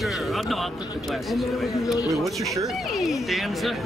Sure. Oh, no, I'll put the glasses away. Wait, what's your shirt? Danza.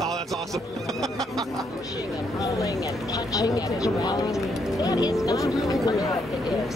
Oh, that's awesome. pushing and pulling and touching at his wallet. That is not what it is.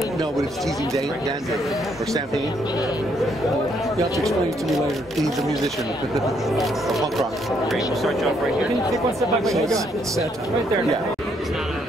And no, but it's teasing Dan Danzig or Sam Payne. You have to explain it to me later. He's a musician, a punk rock. Great, we'll start you off right here. Take one step back. Wait, how you doing? Set. Right there. Yeah. It's not a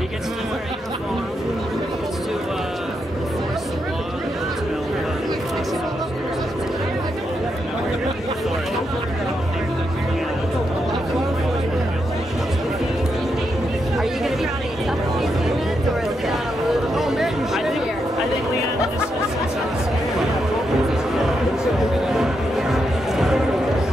He gets to where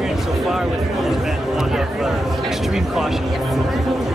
experience so far with it has been one of uh, extreme caution.